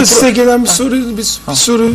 de size gelen bir soru, bir, bir soru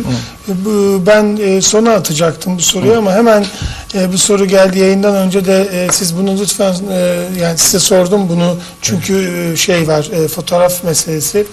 ben e, sona atacaktım bu soruyu ama hemen e, bu soru geldi yayından önce de e, siz bunu lütfen e, yani size sordum bunu çünkü e, şey var e, fotoğraf meselesi.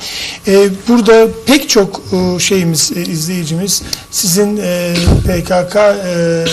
E, burada pek çok e, şeyimiz e, izleyicimiz sizin e, PKK e,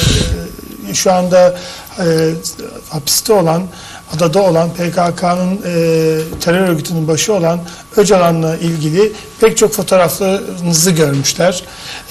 şu anda e, hapiste olan adada olan PKK'nın e, terör örgütünün başı olan Öcalan'la ilgili pek çok fotoğraflarınızı görmüşler.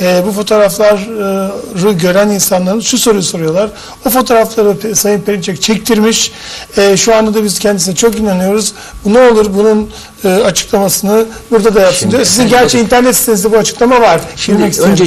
E, bu fotoğrafları gören insanların şu soruyu soruyorlar. O fotoğrafları Sayın Perinçek çektirmiş. E, şu anda da biz kendisine çok inanıyoruz. Bu ne olur bunun e, açıklamasını burada da yapsın diyor. Sizin gerçi internet sitenizde bu açıklama var. Şimdi önce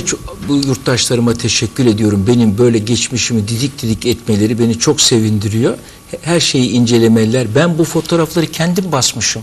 bu yurttaşlarıma teşekkür ediyorum. Benim böyle geçmişimi didik didik etmeleri beni çok sevindiriyor. He- Her şeyi incelemeliler. Ben bu fotoğrafları kendim basmışım.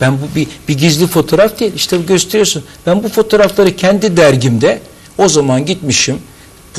Ben bu bir, bir gizli fotoğraf değil. İşte gösteriyorsun. Ben bu fotoğrafları kendi dergimde o zaman gitmişim.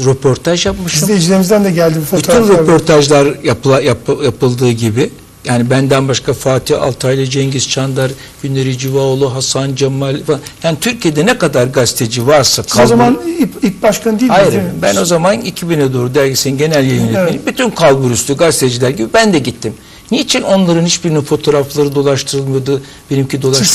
Röportaj yapmışım. İzleyicilerimizden de geldi bu Bütün fotoğraflar. röportajlar yapıla, yapı- yapıldığı gibi yani benden başka Fatih Altaylı, Cengiz Çandar, Güneri Civaoğlu, Hasan Cemal falan. Yani Türkiye'de ne kadar gazeteci varsa Siz o zaman İP, İP başkanı değil Hayır, mi? ben o zaman 2000'e doğru dergisinin genel yayın yönetmeni, Evet. bütün kalburüstü gazeteciler gibi ben de gittim. Niçin onların hiçbirinin fotoğrafları dolaştırılmadı, benimki Siz dolaştırılmadı?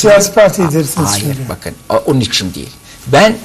siyasi parti liderisiniz Hayır, çünkü. bakın onun için değil. Ben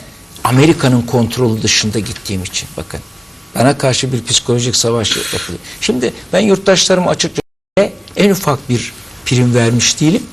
Amerika'nın kontrolü dışında gittiğim için bakın. Bana karşı bir psikolojik savaş yapılıyor. Şimdi ben yurttaşlarıma açıkça en ufak bir prim vermiş değilim.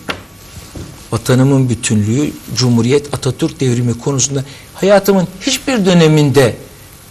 Vatanımın bütünlüğü, Cumhuriyet, Atatürk devrimi konusunda hayatımın hiçbir döneminde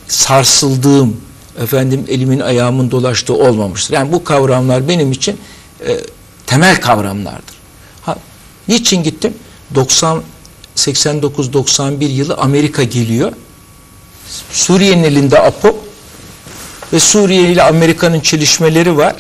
sarsıldığım, efendim elimin ayağımın dolaştığı olmamıştır. Yani bu kavramlar benim için e, temel kavramlardır. Ha, niçin gittim? 90 89-91 yılı Amerika geliyor. Suriye'nin elinde APO ve Suriye ile Amerika'nın çelişmeleri var.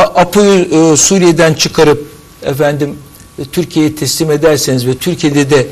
APO'yu e, Suriye'den çıkarıp efendim e, Türkiye'ye teslim ederseniz ve Türkiye'de de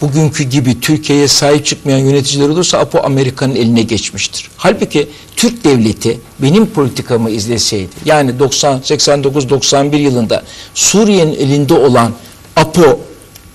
bugünkü gibi Türkiye'ye sahip çıkmayan yöneticiler olursa APO Amerika'nın eline geçmiştir. Halbuki Türk devleti benim politikamı izleseydi yani 90 89 91 yılında Suriye'nin elinde olan APO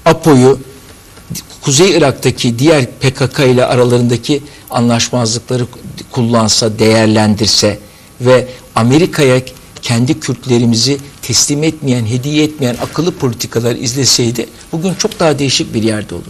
APO'yu Kuzey Irak'taki diğer PKK ile aralarındaki anlaşmazlıkları kullansa, değerlendirse ve Amerika'ya kendi Kürtlerimizi teslim etmeyen, hediye etmeyen akıllı politikalar izleseydi bugün çok daha değişik bir yerde olurdu.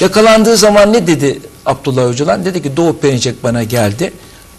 Yakalandığı zaman ne dedi Abdullah Öcalan? Dedi ki Doğu Perinçek bana geldi.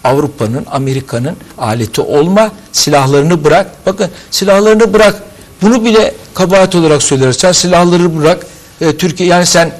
Avrupa'nın, Amerika'nın aleti olma, silahlarını bırak. Bakın silahlarını bırak. Bunu bile kabahat olarak söyleriz. Sen silahları bırak. E, Türkiye yani sen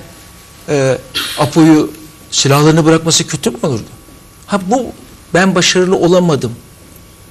e, Apo'yu silahlarını bırakması kötü mü olurdu? Ha bu ben başarılı olamadım.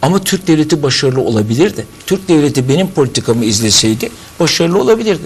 Ama Türk devleti başarılı olabilirdi. Türk devleti benim politikamı izleseydi başarılı olabilirdi.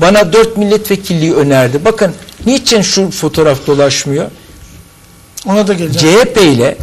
Bana dört milletvekilliği önerdi. Bakın niçin şu fotoğraf dolaşmıyor? Ona da geleceğim. CHP ile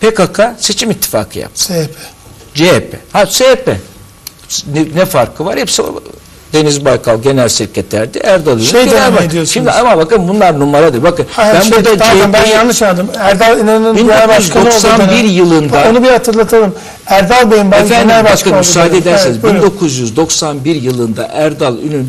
PKK seçim ittifakı yaptı. CHP. CHP. Ha CHP. Ne, ne farkı var? Hepsi Deniz Baykal genel sekreterdi. Erdal Ünlü Şey devam ediyorsunuz. Şimdi ama bakın bunlar numaradır. Bakın Hayır, ben şey, burada pardon, ben yanlış anladım. Erdal İnan'ın genel başkanı olduğu 1991 dönem- yılında- Onu bir hatırlatalım. Erdal Bey'in ben Efendim genel bakın başkanı olduğu müsaade ederseniz Evet, buyurun. 1991 yılında Erdal Ünlü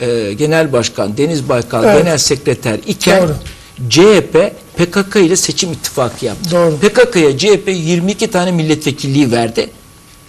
e, Genel Başkan Deniz Baykal Evet. Genel Sekreter iken Doğru. CHP PKK ile seçim ittifakı yaptı. PKK'ya CHP 22 tane milletvekilliği verdi.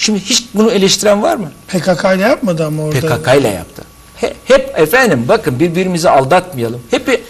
Şimdi hiç bunu eleştiren var mı? PKK ile yapmadı ama orada. PKK ile yaptı. He- hep efendim bakın birbirimizi aldatmayalım. Hep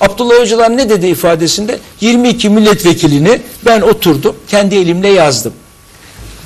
Abdullah Öcalan ne dedi ifadesinde? 22 milletvekilini ben oturdum kendi elimle yazdım.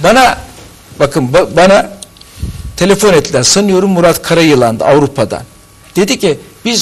Bana bakın ba- bana telefon ettiler. Sanıyorum Murat Karayılan'dı Avrupa'dan. Dedi ki biz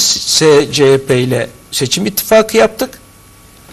CHP ile seçim ittifakı yaptık.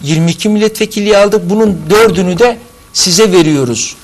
22 milletvekili aldık. Bunun dördünü de size veriyoruz.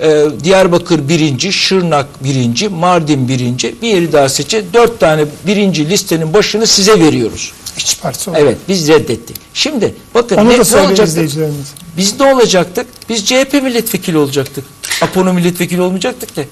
Ee, Diyarbakır birinci, Şırnak birinci, Mardin birinci, bir yeri daha seçe. Dört tane birinci listenin başını size veriyoruz. İç partisi olarak. Evet biz reddettik. Şimdi bakın Onu ne, da ne söyleyin olacaktı? izleyicilerimiz. Biz ne olacaktık? Biz CHP milletvekili olacaktık. Apo'nun milletvekili olmayacaktık ki.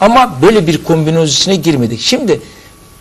Ama böyle bir kombinasyona girmedik. Şimdi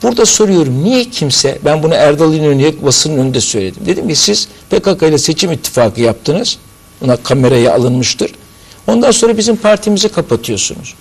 burada soruyorum niye kimse ben bunu Erdal İnönü'ye basının önünde söyledim. Dedim ki siz PKK ile seçim ittifakı yaptınız. Buna kameraya alınmıştır. Ondan sonra bizim partimizi kapatıyorsunuz.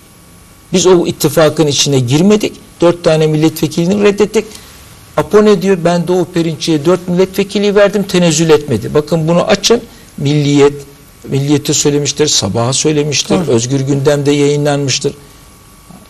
Biz o ittifakın içine girmedik. Dört tane milletvekilini reddettik. Apo ne diyor? Ben Doğu Perinçek'e dört milletvekili verdim tenezzül etmedi. Bakın bunu açın. Milliyet, Milliyet'e söylemiştir, Sabah'a söylemiştir, Doğru. Özgür Gündem'de yayınlanmıştır.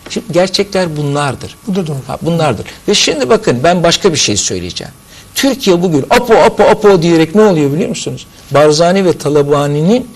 Şimdi gerçekler bunlardır. Bu da doğru. Ha, bunlardır. Ve şimdi bakın ben başka bir şey söyleyeceğim. Türkiye bugün apo apo apo diyerek ne oluyor biliyor musunuz? Barzani ve Talabani'nin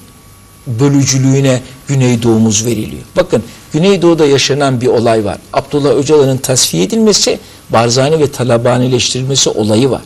bölücülüğüne Güneydoğumuz veriliyor. Bakın Güneydoğu'da yaşanan bir olay var. Abdullah Öcalan'ın tasfiye edilmesi, Barzani ve Talabanileştirilmesi olayı var.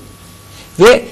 Ve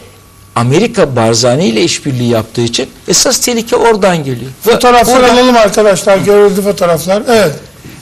Amerika Barzani ile işbirliği yaptığı için esas tehlike oradan geliyor. Fotoğraflar burada- alalım arkadaşlar. Görüldü fotoğraflar. Evet.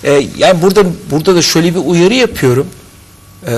e, yani burada burada da şöyle bir uyarı yapıyorum. E,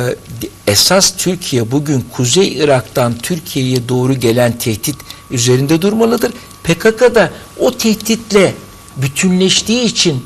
esas Türkiye bugün Kuzey Irak'tan Türkiye'ye doğru gelen tehdit üzerinde durmalıdır. PKK da o tehditle bütünleştiği için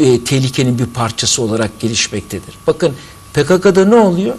e, tehlikenin bir parçası olarak gelişmektedir. Bakın PKK'da ne oluyor?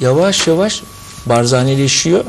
Yavaş yavaş barzanileşiyor.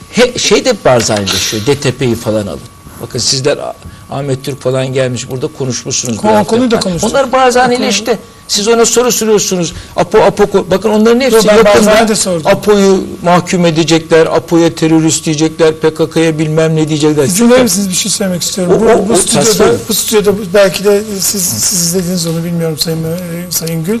He, şey de barzanileşiyor. DTP'yi falan alın. Bakın sizler Ah- Ahmet Türk falan gelmiş burada konuşmuşsunuz. Konu- konuyu da konuştuk. Onlar barzanileşti. Siz ona soru soruyorsunuz. Apo Apo bakın onların hepsi Yo, yakında. Apo'yu mahkum edecekler. Apo'ya terörist diyecekler. PKK'ya bilmem ne diyecekler. İzin verir misiniz bir şey söylemek istiyorum. O- bu, o- bu o stüdyoda, bu stüdyoda belki de siz, siz izlediniz onu bilmiyorum Sayın e, Sayın Gül.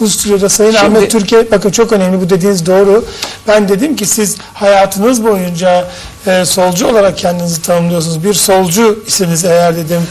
Bu stüdyoda Sayın Şimdi- Ahmet Türkiye bakın çok önemli bu dediğiniz doğru. Ben dedim ki siz hayatınız boyunca e, solcu olarak kendinizi tanımlıyorsunuz. Bir solcu iseniz eğer dedim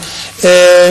e,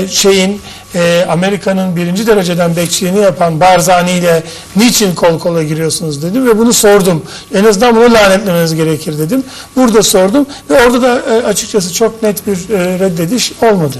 şeyin e, Amerika'nın birinci dereceden bekçiliğini yapan Barzani ile niçin kol kola giriyorsunuz dedim ve bunu sordum. En azından bunu lanetlemeniz gerekir dedim. Burada sordum ve orada da e, açıkçası çok net bir e, reddediş olmadı.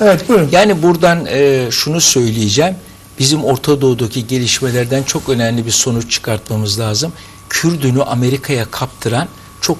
Evet buyurun. Yani buradan e, şunu söyleyeceğim. Bizim Orta Doğu'daki gelişmelerden çok önemli bir sonuç çıkartmamız lazım. Kürdünü Amerika'ya kaptıran çok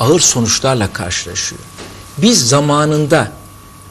ağır sonuçlarla karşılaşıyor. Biz zamanında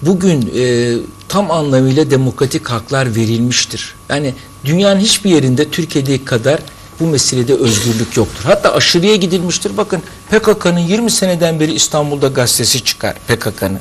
bugün e, tam anlamıyla demokratik haklar verilmiştir. Yani dünyanın hiçbir yerinde Türkiye'deki kadar bu meselede özgürlük yoktur. Hatta aşırıya gidilmiştir. Bakın PKK'nın 20 seneden beri İstanbul'da gazetesi çıkar PKK'nın.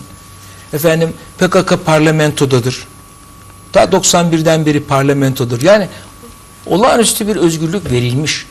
Efendim PKK parlamentodadır. Ta 91'den beri parlamentodur. Yani olağanüstü bir özgürlük verilmiş.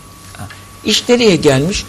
İş nereye gelmiş?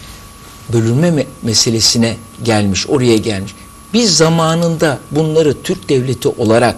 Bölünme me- meselesine gelmiş, oraya gelmiş. Biz zamanında bunları Türk devleti olarak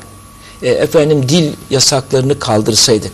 e, efendim dil yasaklarını kaldırsaydık.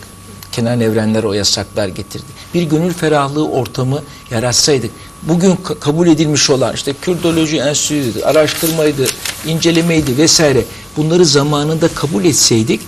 Kenan Evrenler o yasaklar getirdi. Bir gönül ferahlığı ortamı yaratsaydık. Bugün ka- kabul edilmiş olan işte Kürdoloji Enstitüsü'ydü, araştırmaydı, incelemeydi vesaire. Bunları zamanında kabul etseydik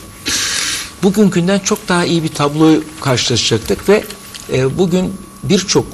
bugünkünden çok daha iyi bir tabloyu karşılaşacaktık ve e, bugün birçok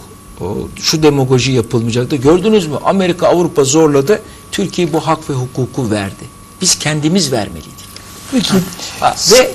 şu demagoji yapılmayacaktı. Gördünüz mü? Amerika, Avrupa zorladı. Türkiye bu hak ve hukuku verdi. Biz kendimiz vermeliydik. Peki. Ha, ve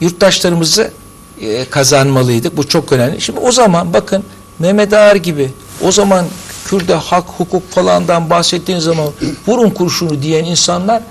yurttaşlarımızı e, kazanmalıydık. Bu çok önemli. Şimdi o zaman bakın Mehmet Ağar gibi o zaman Kürde hak, hukuk falandan bahsettiğin zaman vurun kurşunu diyen insanlar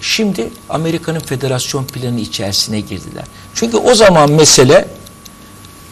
şimdi Amerika'nın federasyon planı içerisine girdiler. Çünkü o zaman mesele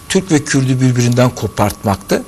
Türk ve Kürdü birbirinden kopartmaktı.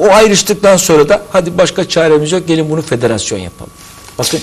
O ayrıştıktan sonra da hadi başka çaremiz yok gelin bunu federasyon yapalım. Bakın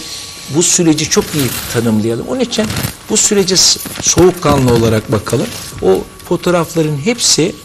bu süreci çok iyi tanımlayalım. Onun için bu sürece soğukkanlı olarak bakalım. O fotoğrafların hepsi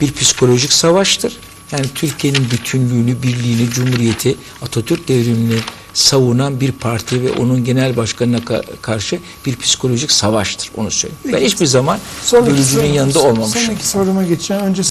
bir psikolojik savaştır. Yani Türkiye'nin bütünlüğünü, birliğini, cumhuriyeti, Atatürk devrimini savunan bir parti ve onun genel başkanına ka- karşı bir psikolojik savaştır. Onu söyleyeyim. Ben hiçbir zaman bölücünün yanında olmamışım. Sonraki soruma geçeceğim. Önce